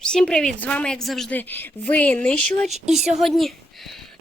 Всім привіт! З вами, як завжди, винищувач. І сьогодні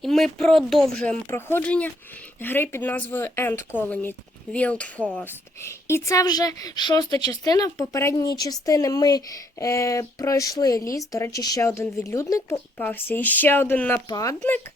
ми продовжуємо проходження гри під назвою End Colony Wild Forest. І це вже шоста частина. В попередній частини ми е, пройшли ліс. До речі, ще один відлюдник попався і ще один нападник.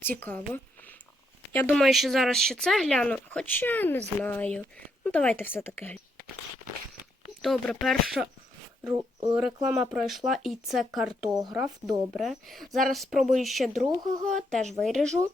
Цікаво. Я думаю, що зараз ще це гляну, хоча не знаю. Ну, давайте все-таки глянемо. Добре, перша реклама пройшла, і це картограф. Добре. Зараз спробую ще другого, теж виріжу.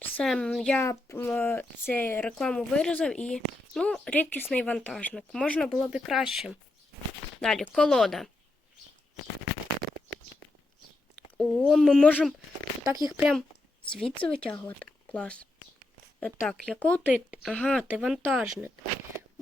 Все, я е, цю рекламу вирізав і. Ну, рідкісний вантажник. Можна було б і краще. Далі, колода. О, ми можемо так їх прям звідси витягувати. Клас. Е, Так, якого ти. Ага, ти вантажник.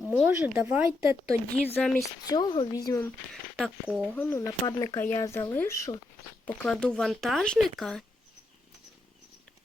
Може, давайте тоді замість цього візьмемо такого. Ну, нападника я залишу, покладу вантажника.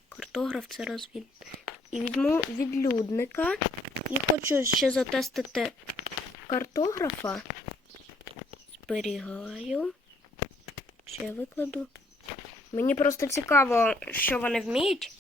Картограф це розвід. І візьму відлюдника. І хочу ще затестити картографа. Зберігаю. Ще викладу. Мені просто цікаво, що вони вміють.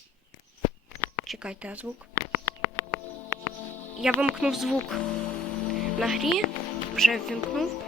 Чекайте, а звук. Я вимкнув звук на грі, вже вимкнув.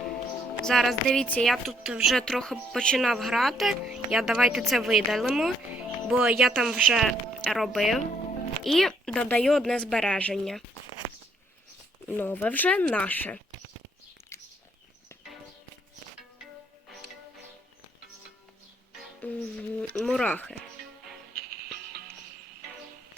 Зараз дивіться, я тут вже трохи починав грати. Я давайте це видалимо, бо я там вже робив. І додаю одне збереження. Нове вже наше. Мурахи.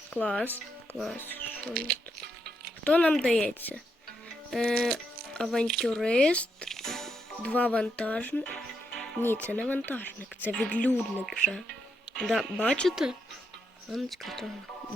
Клас, клас. Що у Хто нам дається? Е, авантюрист, два вантажник. Ні, це не вантажник, це відлюдник вже. Да, бачите?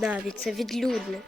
Да, це відлюдник.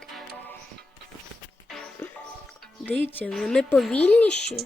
Дивіться, вони повільніші.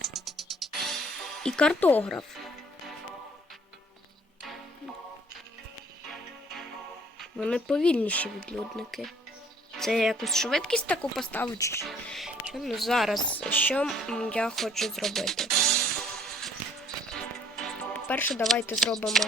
І картограф. Вони повільніші відлюдники. Це я якусь швидкість таку поставлю чи? Ну, зараз, що я хочу зробити? По-перше, давайте зробимо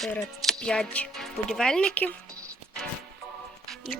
4-5 будівельників. І.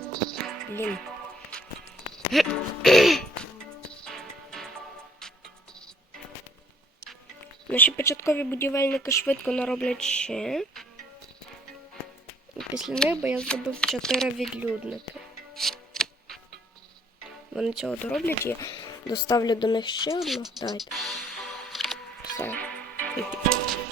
Блін. Наші початкові будівельники швидко нароблять ще. І після них би я зробив 4 відлюдники. Вони цього дороблять і доставлю до них ще одну. Дайте. Все.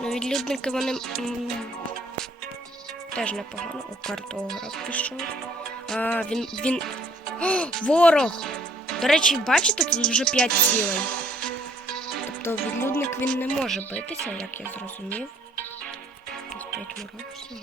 Ну, відлюдники вони теж непогано. О, картограф пішов. А, він. він. О, ворог! До речі, бачите, тут вже 5 цілей. Тобто відлюдник він не може битися, як я зрозумів. Ось 5 мурах всього.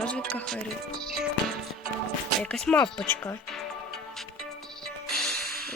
Розвідка харі. Якась мавпочка.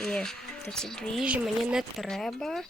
Ні, ці дві їжі мені не треба.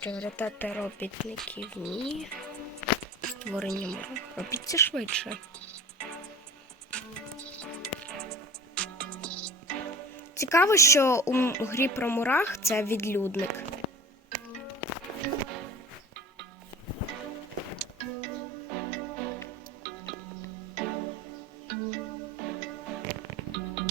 Пріоритети робітників ні. Створення мурах. Робіть це швидше. Цікаво, що у грі про мурах це відлюдник.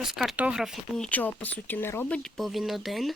Ось картограф нічого по суті не робить, бо він один.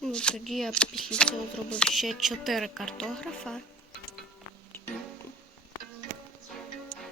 Ну, тоді я після цього зробив ще чотири картографа.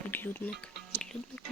Відлюдник. Відлюдник.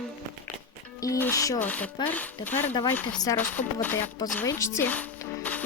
І що тепер? Тепер давайте все розкопувати як по звичці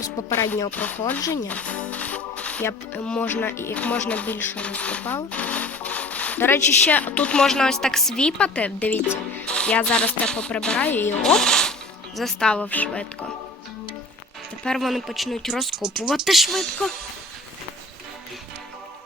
з попереднього проходження. Я б е, можна як можна більше розкопав. До речі, ще тут можна ось так свіпати. Дивіться, я зараз це поприбираю і оп, заставив швидко. Тепер вони почнуть розкопувати швидко.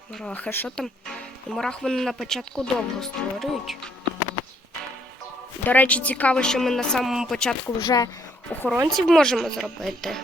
Мурахи, що там? Мурах вони на початку довго створюють. До речі, цікаво, що ми на самому початку вже охоронців можемо зробити.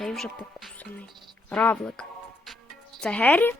Цей вже покусаний. Равлик. Це Геррі?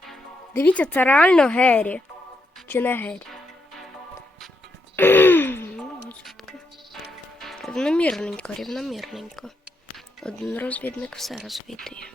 Дивіться, це реально Геррі. Чи не Геррі? Рівномірненько, рівномірненько. Один розвідник все розвідує.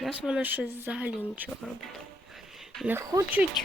У нас вони щось взагалі нічого робити. Не хочуть.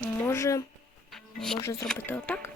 Може. Може зробити отак?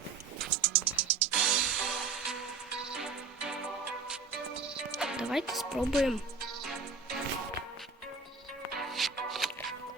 Давайте спробуємо.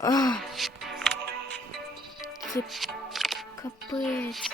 А, це капець.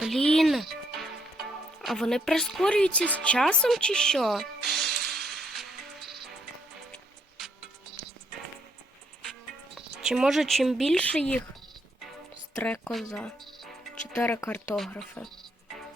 Блін. А вони прискорюються з часом чи що? Чи може чим більше їх стрекоза? Чотири картографи.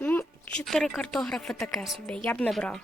Ну, чотири картографи таке собі, я б не брав.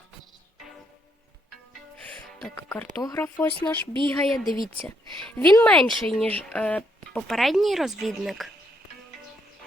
Так, картограф ось наш бігає, дивіться. Він менший, ніж е, попередній розвідник.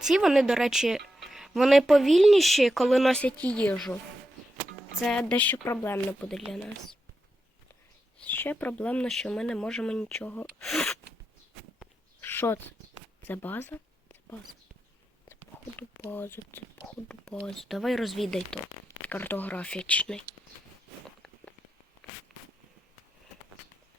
Ці вони, до речі, вони повільніші, коли носять їжу. Це дещо проблемно буде для нас. Ще проблемно, що ми не можемо нічого. Що це? База? Це база. Це походу база, це походу база. Давай розвідай то. Картографічний.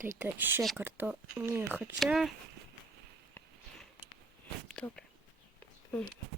Дайте ще карто. Ні, хоча. Добре.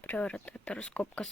Пріоритет розкопка.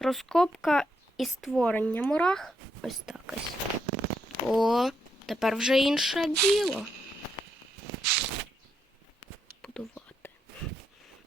Розкопка і створення мурах. Ось так ось. О, тепер вже інше діло. Будувати.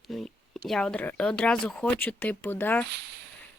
Ну, я одразу хочу, типу, да.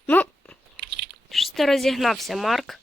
Ну, щось ти розігнався, Марк.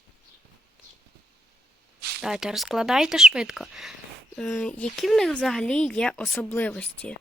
Давайте розкладайте швидко. Які в них взагалі є особливості?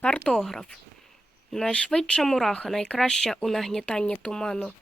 Картограф. Найшвидша мураха, найкраща у нагнітанні туману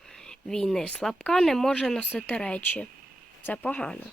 війни. Слабка не може носити речі. Це погано.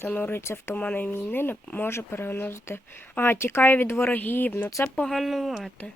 Занурюється в тумани війни, не може переносити. А, тікає від ворогів. Ну це поганувати.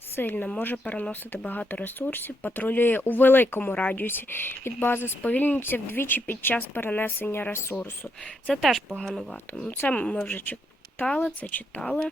Сильна, може переносити багато ресурсів, патрулює у великому радіусі від бази, сповільнюється вдвічі під час перенесення ресурсу. Це теж поганувато. Ну, це ми вже читали, це читали.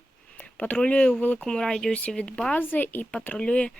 Патрулює у великому радіусі від бази і патрулює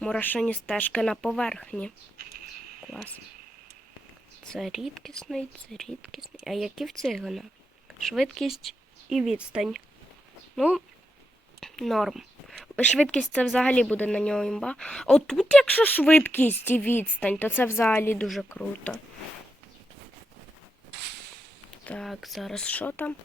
мурашині стежки на поверхні. Клас. Це рідкісний, це рідкісний. А які в цигана? Швидкість і відстань. Ну, норм. Швидкість це взагалі буде на нього імба. Отут, якщо швидкість і відстань, то це взагалі дуже круто. Так, зараз що там?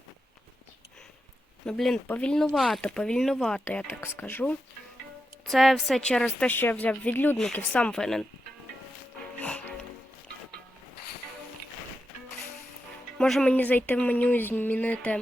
Ну, блін, повільнувато, повільнувато, я так скажу. Це все через те, що я взяв відлюдників, сам винен. Може мені зайти в меню і змінити.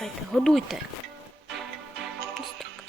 Дайте, годуйте. Так.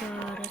Зараз.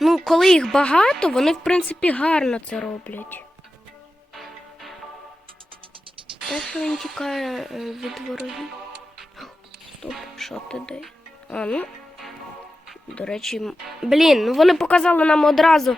Ну, коли їх багато, вони, в принципі, гарно це роблять. Те, що він тікає е, від ворогів. Стоп, що ти де? А, ну. До речі, блін, ну вони показали нам одразу.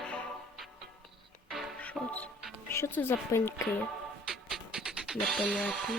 Що це? Що це за пеньки? Непонятні.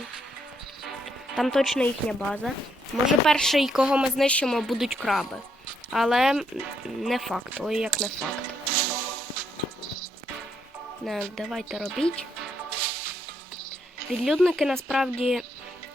Там точно їхня база. Може, перший, кого ми знищимо, будуть краби. Але не факт. Ой, як не факт. Не, давайте робіть. Відлюдники насправді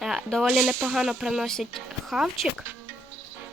е, доволі непогано приносять хавчик.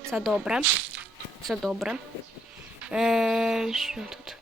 Це добре. Це добре. Е, що тут?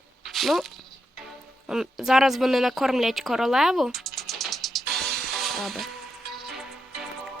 Ну, зараз вони накормлять королеву. Краби.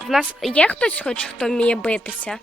В нас є хтось, хоч хто вміє битися?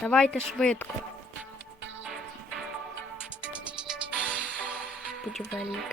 Давайте швидко. Будівельник.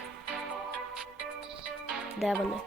Де вони?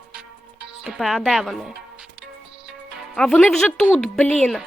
Стопе, а де вони? А вони вже тут, блін.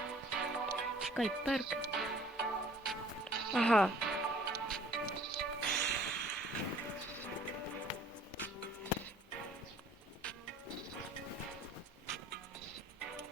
Чекай, перки. Ага.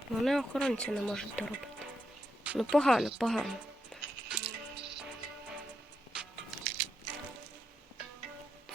Вони охоронці не можуть доробити. Ну, погано, погано.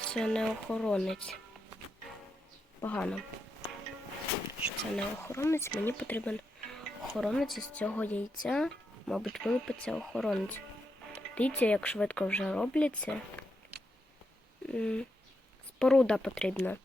Це не охоронець. Погано. Що це не охоронець, мені потрібен охоронець із цього яйця. Мабуть, вилупиться охоронець. Дивіться, як швидко вже робляться. Споруда потрібна.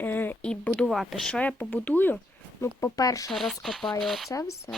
Е, і будувати. Що я побудую? Ну, по-перше, розкопаю оце все.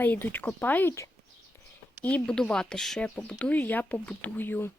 Хай йдуть копають і будувати. Що я побудую? Я побудую.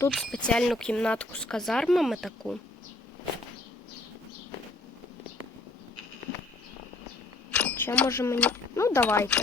Тут спеціальну кімнатку з казармами таку. Ще може мені. Ну, давайте.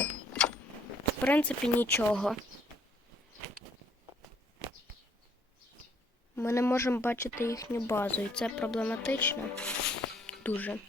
В принципі, нічого. Ми не можемо бачити їхню базу, і це проблематично. Дуже.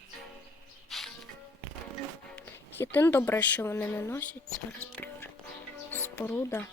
Хітин добре, що вони не носять. Зараз пріоритет. Споруда.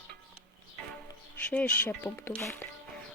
Що я ще побудувати?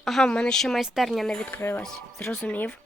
Ага, в мене ще майстерня не відкрилась. Зрозумів.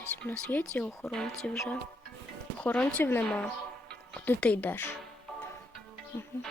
Десь в нас є ці охоронці вже. Охоронців нема. Куди ти йдеш? Угу.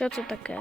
Що це таке?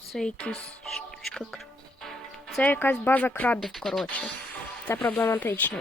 Це якісь штучка. Це якась база крабів, коротше. Це проблематично.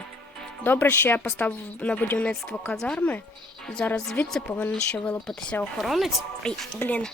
Добре, що я поставив на будівництво казарми. І зараз звідси повинен ще вилопатися охоронець. Ай, блін.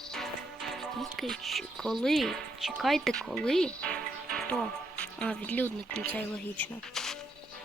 Коли? Чекайте, коли? Хто? А, відлюдник, ну це і логічно.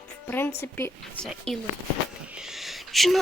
В принципі, це і логічно.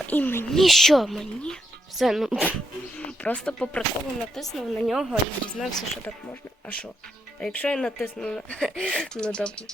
І мені що? Мені? Все, ну просто по приколу натиснув на нього і дізнався, що так можна. А що? А якщо я натисну на. ну добре.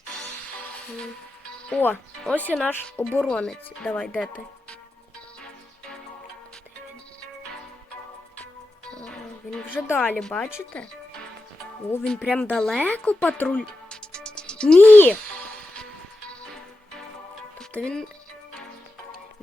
О, ось і наш оборонець. Давай, де ти? Він вже далі, бачите? О, він прям далеко патруль. Ні! Тобто він.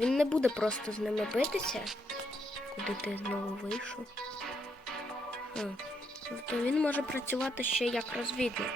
Він не буде просто з ними битися. Куди ти знову вийшов? А, тобто він може працювати ще як розвідник.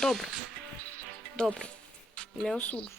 Добре. Добре. Не осуджу.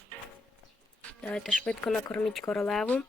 Давайте швидко накорміть королеву.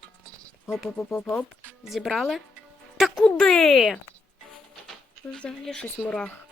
Гоп-гоп-гоп-гоп. Зібрали? Та куди? Взагалі щось мурах.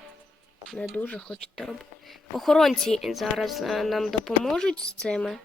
Не дуже хочете робити. Охоронці зараз е, нам допоможуть з цими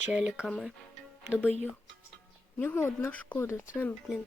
челіками. Добию. В нього одна шкода. Це, блін.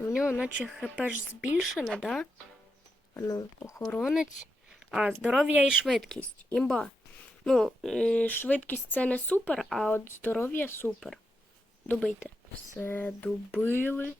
У нього наче хп ж збільшена, да? А ну, охоронець. А, здоров'я і швидкість. Імба. Ну, е, швидкість це не супер, а от здоров'я супер. Добийте. Все добили.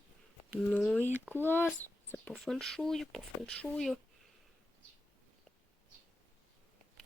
Ну і клас. Це по феншую, по феншую.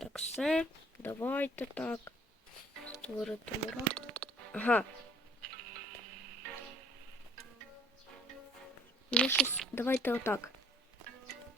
Так, все. Давайте так. Створити мурах. Ага. Ну, щось. Давайте отак.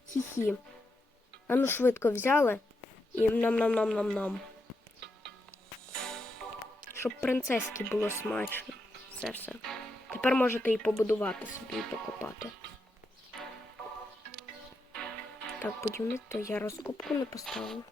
Хі-хі. А ну швидко взяли і нам-нам-нам-нам-нам. Щоб принцеськи було смачно. Все все. Тепер можете і побудувати собі, і покопати. Так, будівництво я розкопку не поставив.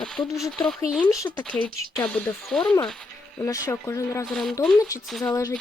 А тут вже трохи інше таке відчуття буде форма. Вона що, кожен раз рандомна, чи це залежить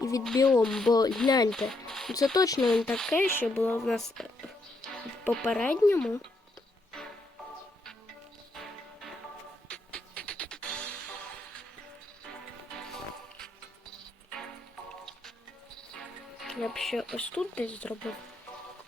і від біому? Бо гляньте, ну це точно не таке, що було в нас е, в попередньому. Я б ще ось тут десь зробив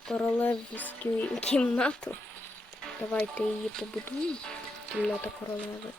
королевську кімнату. Давайте її побудуємо кімната королеви.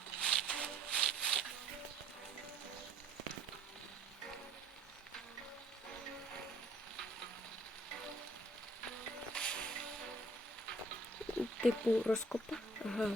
Типу розкопа. Ага.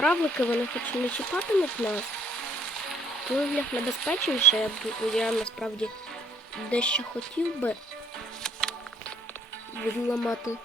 Раблики вони хоч не чіпатимуть нас, але в них небезпечніше, я, я насправді дещо хотів би відламати.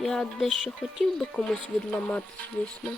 Я дещо хотів би комусь відламати, звісно.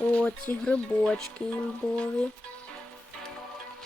О, ці грибочки імбові.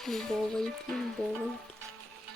Імбовенькі, імбовенькі.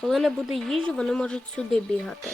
Коли не буде їжі, вони можуть сюди бігати.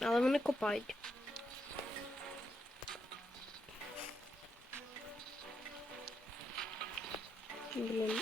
Але вони копають. Блін.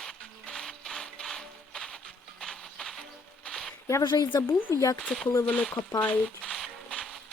Я вже і забув, як це, коли вони копають.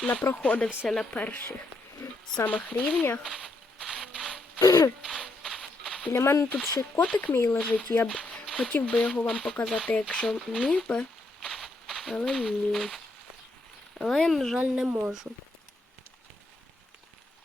Напроходився на перших самих рівнях. Для мене тут ще котик мій лежить. Я б хотів би його вам показати, якщо міг би. Але ні. Але я, на жаль, не можу.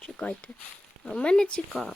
Чекайте. А в мене цікаве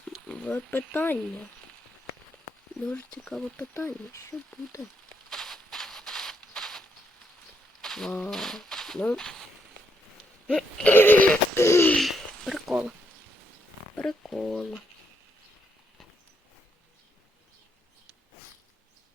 питання. Дуже цікаве питання. Що буде? Ну. Прикол. Прикол.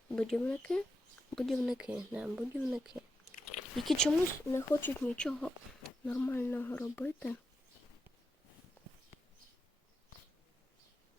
Будівники? Будівники, да, будівники. Які чомусь не хочуть нічого нормального робити.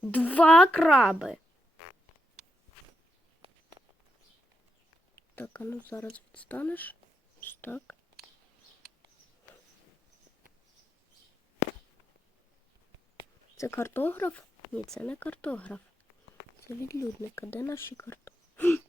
Два краби. Так, а ну зараз відстанеш. Так. Це картограф? Ні, це не картограф. Це відлюдника. Де наші картографи?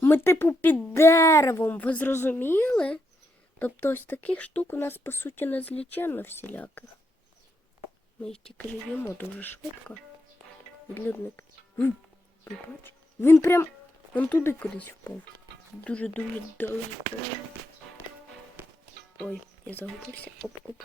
Ми, типу, під деревом, ви зрозуміли? Тобто ось таких штук у нас, по суті, незліченно всіляких. Ми їх тільки живемо дуже швидко. Відлюдник. Він прям вон туди кудись впав. Дуже-дуже далеко. Ой, я загубився. Оп-оп.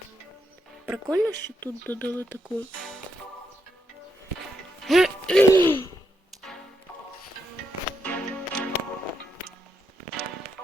Прикольно, що тут додали таку.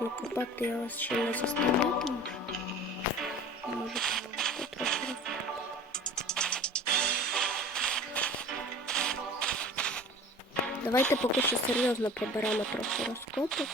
Ну, купати я вас ще не заставлятиму. Може, потрохи роз... Давайте поки що серйозно приберемо трохи розкопок.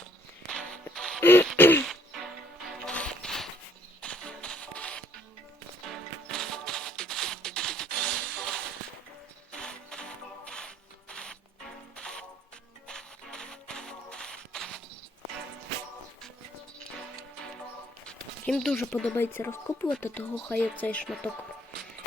Дуже подобається розкопувати, того хай цей шматок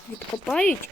відкопають.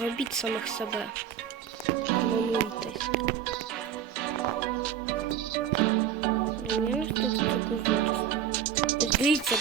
Робіть самих себе.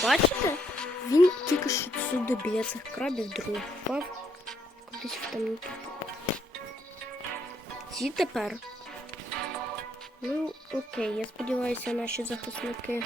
Бачите? Він тільки що сюди біля цих крабів другий впав. Кудись темноту. Ці тепер. Ну, окей, я сподіваюся, наші захисники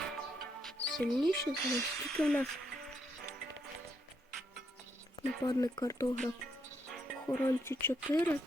сильніші. Скільки в нас нападник картограф? Охоронці 4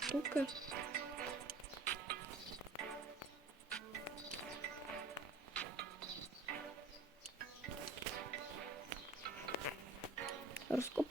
штуки.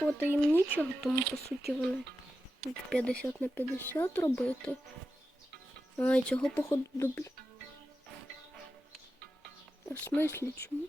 Розкопувати їм нічого, тому по суті вони будуть 50 на 50 робити. А, цього походу дубль. А в смислі чому?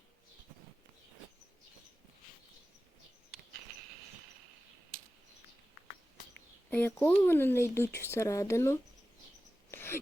А якого вони не йдуть всередину?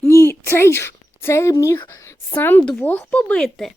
Ні, цей ж цей міг сам двох побити.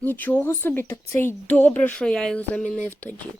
Нічого собі, так це й добре, що я їх замінив тоді.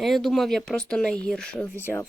Я думав, я просто найгірших взяв.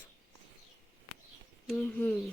Угу.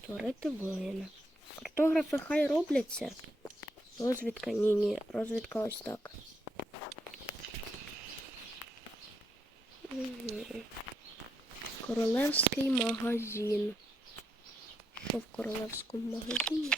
Творити воїна. Картографи хай робляться. Розвідка ні, ні. Розвідка ось так. Мгм. Королевський магазин. Що в королевському магазині?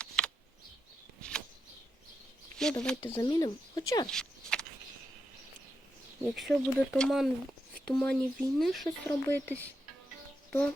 Ну, давайте замінимо. Хоча, якщо буде туман в тумані війни щось робитись, то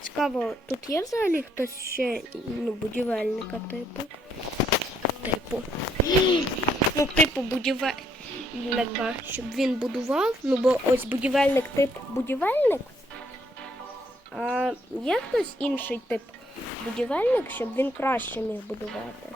цікаво, тут є взагалі хтось ще ну, будівельника типу. Типу. Ну, типу будівельника, щоб він будував. Ну, бо ось будівельник тип будівельник. А є хтось інший тип будівельник, щоб він краще міг будувати.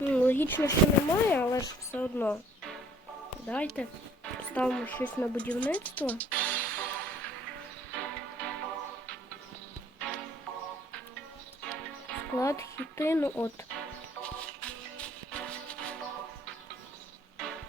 Ну, логічно, що немає, але ж все одно. Давайте ставимо щось на будівництво. Склад хітину от.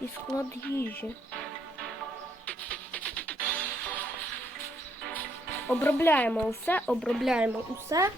І склад їжі. Обробляємо усе, обробляємо усе.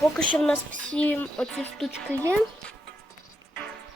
Поки що в нас всі оці штучки є.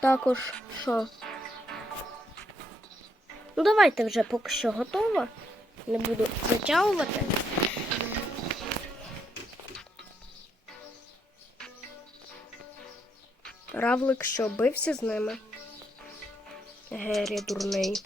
Також що? Ну, давайте вже поки що готово. Не буду затягувати. Равлик що, бився з ними? Гері дурний.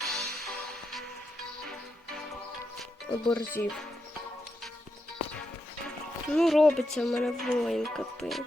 Оборзів. Ну, робиться в мене воїн капець.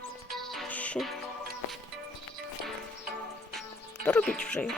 Що? Робіть вже його.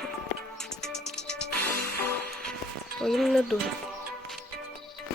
Ой, їм не дуже.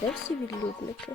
Де всі відлюдники?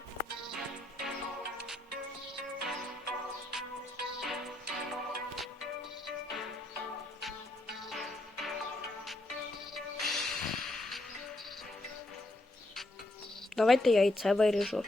Давайте я і це виріжу.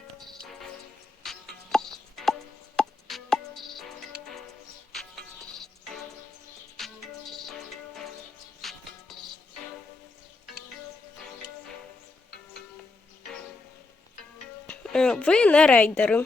Ви не рейдери.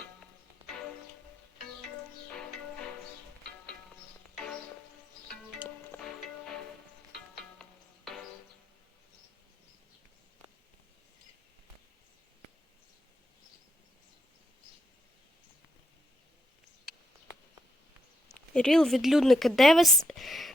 Ріл, відлюдники, де ви,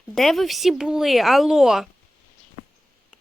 де ви всі були? Алло?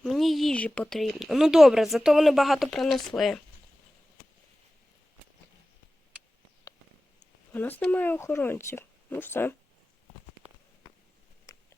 Мені їжі потрібно. Ну добре, зато вони багато принесли. У нас немає охоронців. Ну все.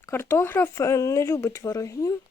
Картограф е, не любить ворогів.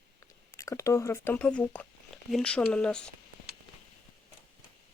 Картограф там павук. Він що на нас?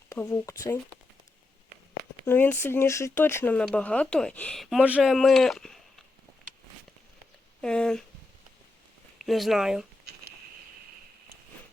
Павук цей. Ну він сильніший точно набагато. Може ми. Е, не знаю.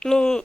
Ну.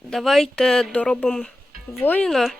Давайте доробимо воїна.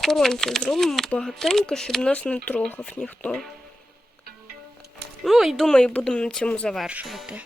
Охоронців зробимо багатенько, щоб нас не трогав ніхто. Ну і думаю, будемо на цьому завершувати.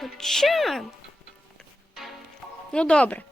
Хоча. Ну добре.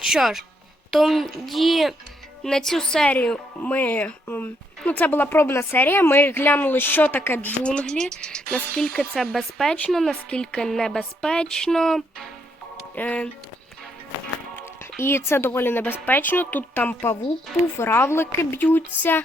Що ж, тоді на цю серію ми. Ну, це була пробна серія. Ми глянули, що таке джунглі, наскільки це безпечно, наскільки небезпечно. І це доволі небезпечно. Тут там павук був, равлики б'ються.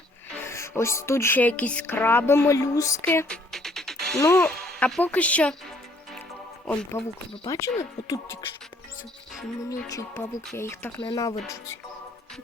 Ось тут ще якісь краби, молюски. Ну, а поки що. Он павук, ви бачили? Отут тільки що. Павук, я їх так ненавиджу.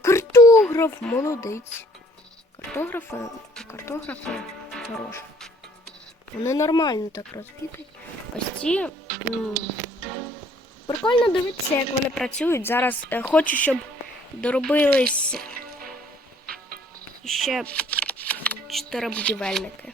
Картограф, молодець. Картографи, картографи хороші. Вони нормально так розбігають. Ось ці. Прикольно дивитися, як вони працюють. Зараз е, хочу, щоб доробились ще чотири будівельники.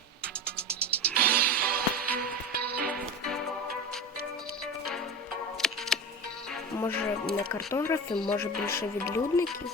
Може не картографи, може більше відлюдників.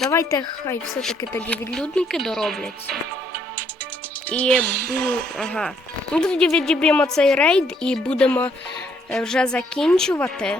Давайте хай все-таки тоді відлюдники доробляться. І ага. Ну тоді відіб'ємо цей рейд і будемо вже закінчувати.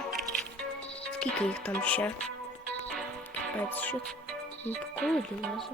Скільки їх там ще? Що? Ну, по колоді лазу.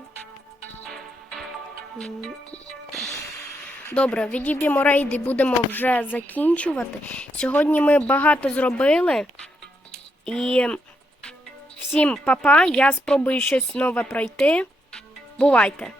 Добре, відіб'ємо рейд і будемо вже закінчувати. Сьогодні ми багато зробили. І всім па-па, я спробую щось нове пройти. Бувайте!